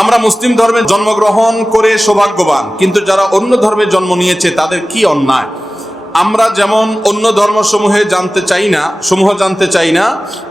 আমরা মুসলিম ধর্মে জন্মগ্রহণ করে সৌভাগ্যবান, কিন্তু যারা অন্য ধর্মে জন্ম নিয়েছে, তাদের কি অন্যায়? আমরা যেমন অন্য ধর্মসমূহে জানতে চাই না, সমূহ জানতে চাই না,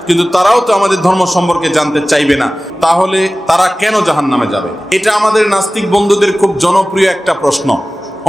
কিন্তু তারাও তো আমাদের ধর্ম সম্পর্কে জানতে চাইবে না, তাহলে তারা কেন জাহান নামে যাবে? এটা আমাদের নাস্তিক বন্ধুদের খুব জনপ্রিয় একটা প্রশ্ন।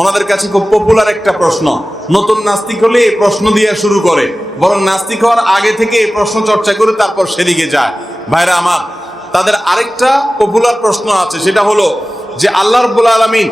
ওনাদের কাছে খুব পপুলার একটা প্রশ্ন। নতুন নাস্তিক হলে এই প্রশ্ন দিয়ে শুরু করে, বরং নাস্তিক হওয়ার আগে থেকে এই প্রশ্ন চর্চা করে তারপর সেদিকে যায়। ভাইরা আমার তাদের আরেকটা পপুলার প্রশ্ন আছে, সেটা হলো যে আল্লাহ রব্বুল আলমিন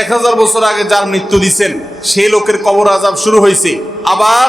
এক হাজার বছর আগে যার মৃত্যু দিচ্ছেন সেই লোকের কবর আজাব শুরু হয়েছে। আবার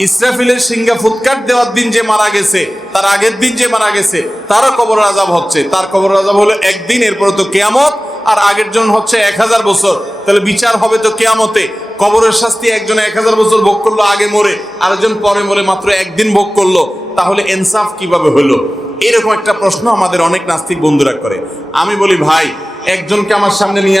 ইসরাফিলের সিংহা ফুৎকার দেওয়ার দিন যে মারা গেছে, তার আগের দিন যে মারা গেছে, তারও কবর আজাব হচ্ছে। তার কবর আজাব হলো একদিন, এরপর তো কেয়ামত, আর আগের জন হচ্ছে এক হাজার বছর। তাহলে বিচার হবে তো কেয়ামতে। কবরের শাস্তি একজন এক হাজার বছর ভোগ করল, আগে মরে, আরেকজন পরে মরে মাত্র একদিন ভোগ করল। তাহলে ইনসাফ কীভাবে হলো? এরকম একটা প্রশ্ন আমাদের অনেক নাস্তিক বন্ধুরা করে। আমি বলি, ভাই, একজনকে আমার সামনে নিয়ে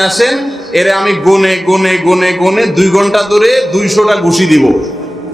আসেন, এরে আমি গুনে গুনে গুনে গুনে দুই ঘণ্টা ধরে দুইশোটা ঘুষি দিব।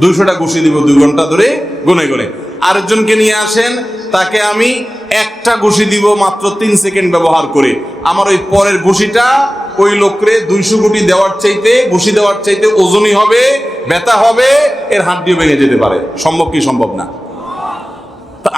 দুইশোটা ঘুষি দিব দুই ঘণ্টা ধরে গুনে গুনে। আরেকজনকে নিয়ে আসেন, তাকে আমি একটা ঘুষি দিব মাত্র তিন সেকেন্ড ব্যবহার করে। আমার ওই পরের ঘুষিটা ওই লোকরে দুইশো কোটি দেওয়ার চাইতে, ঘুষি দেওয়ার চাইতে ওজনই হবে, ব্যথা হবে, এর হাড্ডিও ভেঙে যেতে পারে। সম্ভব কি সম্ভব না?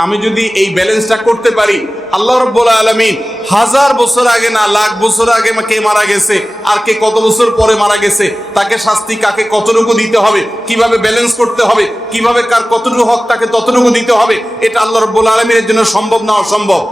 আমি যদি এই ব্যালেন্সটা করতে পারি, আল্লাহ রব্বুল আলমিন হাজার বছর আগে না লাখ বছর আগে কে মারা গেছে, আর কে কত বছর পরে মারা গেছে, তাকে শাস্তি কাকে কতটুকু দিতে হবে, কীভাবে ব্যালেন্স করতে হবে, কীভাবে কার কতটুকু হক তাকে ততটুকু দিতে হবে, এটা আল্লাহ রব্বুল আলমিনের জন্য সম্ভব না অসম্ভব?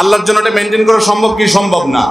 আল্লাহর জন্য এটা মেনটেন করা সম্ভব কি সম্ভব না?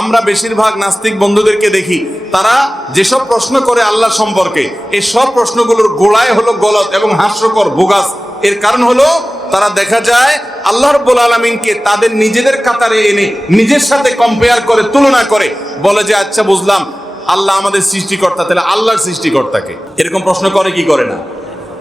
আমরা বেশিরভাগ নাস্তিক বন্ধুদেরকে দেখি, তারা যেসব প্রশ্ন করে আল্লাহ সম্পর্কে এই সব প্রশ্নগুলোর গোড়ায় হলো গলত এবং হাস্যকর, বোগাস। এর কারণ হলো তারা দেখা যায় আল্লাহ রব্বুল আলমিনকে তাদের নিজেদের কাতারে এনে নিজের সাথে কম্পেয়ার করে, তুলনা করে। বলে যে আচ্ছা বুঝলাম। আল্লাহ আমাদের সৃষ্টিকর্তা, তাহলে আল্লাহর সৃষ্টিকর্তাকে। এরকম প্রশ্ন করে, কি করে না?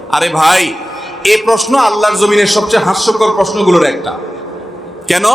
আরে ভাই, এ প্রশ্ন আল্লাহর জমিনের সবচেয়ে হাস্যকর প্রশ্নগুলোর একটা। কেন?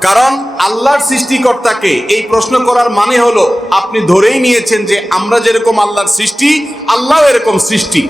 কারণ আল্লাহর সৃষ্টিকর্তাকে এই প্রশ্ন করার মানে হলো, আপনি ধরেই নিয়েছেন যে, আমরা যেরকম আল্লাহর সৃষ্টি, আল্লাহ এরকম সৃষ্টি।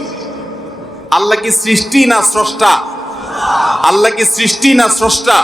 আল্লাহ কি সৃষ্টি না স্রষ্টা? আল্লাহ কি সৃষ্টি না স্রষ্টা?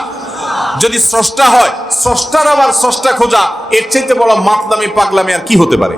যদি স্রষ্টা হয়, স্রষ্টার আবার স্রষ্টা খোঁজা, এর চাইতে বড় মাতলামি, পাগলামি আর কি হতে পারে?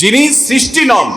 যিনি সৃষ্টি নন,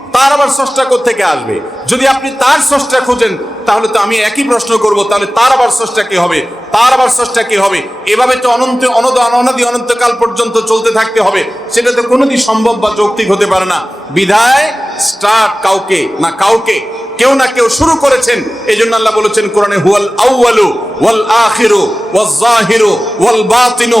তার আবার স্রষ্টা থেকে আসবে? যদি আপনি তার স্রষ্টা খোঁজেন, তাহলে তো আমি একই প্রশ্ন করব, তাহলে তার আবার স্রষ্টা কি হবে? তার আবার স্রষ্টা কি হবে? এভাবে তো অনন্ত, অনদ, অনদি, অনন্তকাল পর্যন্ত চলতে থাকতে হবে। সেটা তো কোনোদিন সম্ভব বা যৌক্তিক হতে পারে না। বিধায় স্টার্ট কাউকে, না কাউকে। কেউ না কেউ শুরু করেছেন। এই জন্য আল্লাহ বলেছেন কোরআনে, হুয়াল আউয়ালু ওয়াল আখিরু ওয়াল জাহিরু ওয়াল বাতিনু।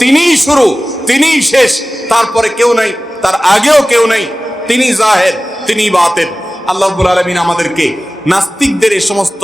তিনিই শুরু, তিনিই শেষ। তারপরে কেউ নাই, তার আগেও কেউ নাই। তিনি জাহের, তিনি বাতেন আল্লাহ রাব্বুল আলামিন আমাদেরকে নাস্তিকদের এই সমস্ত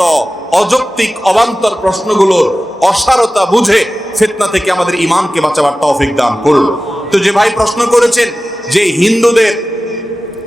অযৌক্তিক, অবান্তর প্রশ্নগুলোর অসারতা বুঝে ফিতনা থেকে আমাদের ইমানকে বাঁচাবার তৌফিক দান করুন। তো যে ভাই প্রশ্ন করেছেন যে হিন্দুদের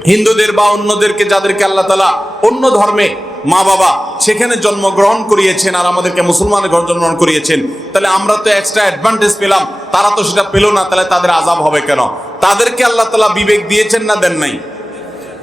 হিন্দুদের বা অন্যদেরকে যাদেরকে আল্লাহ তালা অন্য ধর্মে মা বাবা সেখানে জন্মগ্রহণ করিয়েছেন আর আমাদেরকে মুসলমানের ঘর জন্মগ্রহণ করিয়েছেন, তাহলে আমরা তো এক্সট্রা অ্যাডভান্টেজ পেলাম, তারা তো সেটা পেল না, তাহলে তাদের আজাব হবে কেন? তাদেরকে আল্লাহ তালা বিবেক দিয়েছেন না দেন নাই?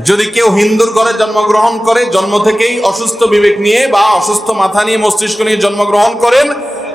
যদি কেউ হিন্দুর ঘরে জন্মগ্রহণ করে, জন্ম থেকেই অসুস্থ বিবেক নিয়ে বা অসুস্থ মাথা নিয়ে মস্তিষ্ক নিয়ে জন্মগ্রহণ করেন,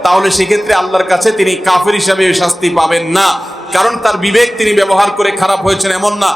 তাহলে সেক্ষেত্রে আল্লাহর কাছে তিনি কাফের হিসাবে শাস্তি পাবেন না। কারণ তার বিবেক তিনি ব্যবহার করে খারাপ হয়েছেন এমন না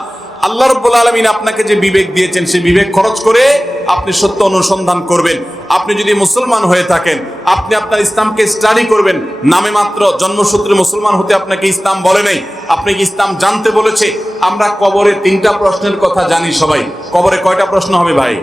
আল্লাহ রব্বুল আলমিন আপনাকে যে বিবেক দিয়েছেন, সেই বিবেক খরচ করে আপনি সত্য অনুসন্ধান করবেন। আপনি যদি মুসলমান হয়ে থাকেন, আপনি আপনার ইসলামকে স্টাডি করবেন, নামে মাত্র জন্মসূত্রে মুসলমান হতে আপনাকে ইসলাম বলে নাই। আপনি কি ইসলাম জানতে বলেছে? আমরা কবরে তিনটা প্রশ্নের কথা জানি সবাই। কবরে কয়টা প্রশ্ন হবে ভাই?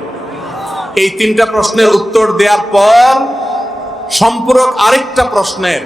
এই তিনটা প্রশ্নের উত্তর দেওয়ার পর সম্পূরক আরেকটা প্রশ্নের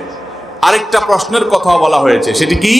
আরেকটা প্রশ্নের কথা বলা হয়েছে। সেটি কি?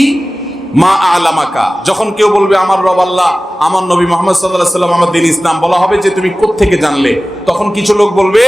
মা আলামাকা। যখন কেউ বলবে, আমার রব আল্লাহ, আমার নবী মোহাম্মদ সাল্লাহ সাল্লাম আমার দিন ইসলাম। বলা হবে যে, তুমি থেকে জানলে? তখন কিছু লোক বলবে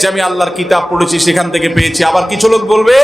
যে, আমি আল্লাহর কিতাব পড়েছি, সেখান থেকে পেয়েছি। আবার কিছু লোক বলবে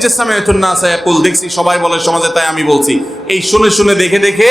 যে সামেতুন্না সায়াকুল দেখছি সবাই বলে, সমাজে তাই আমি বলছি। এই শুনে শুনে দেখে দেখে,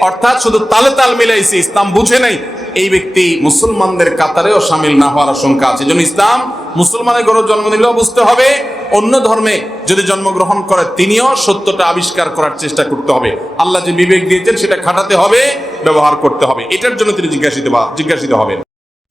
অর্থাৎ শুধু তালে তাল মিলাইছে, ইসলাম বুঝে নাই। এই ব্যক্তি মুসলমানদের কাতারেও সামিল না হওয়ার আশঙ্কা আছে। যেন ইসলাম মুসলমানের ঘরে জন্ম নিলেও বুঝতে হবে অন্য ধর্মে যদি জন্মগ্রহণ করে তিনিও সত্যটা আবিষ্কার করার চেষ্টা করতে হবে। আল্লাহ যে বিবেক দিয়েছেন সেটা খাটাতে হবে ব্যবহার করতে হবে। এটার জন্য তিনি জিজ্ঞাসিত বা জিজ্ঞাসিত হবেন।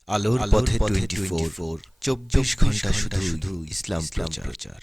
আলোর পথে টোয়েন্টি ফোর চব্বিশ ঘণ্টা শুধু ইসলাম প্রচার।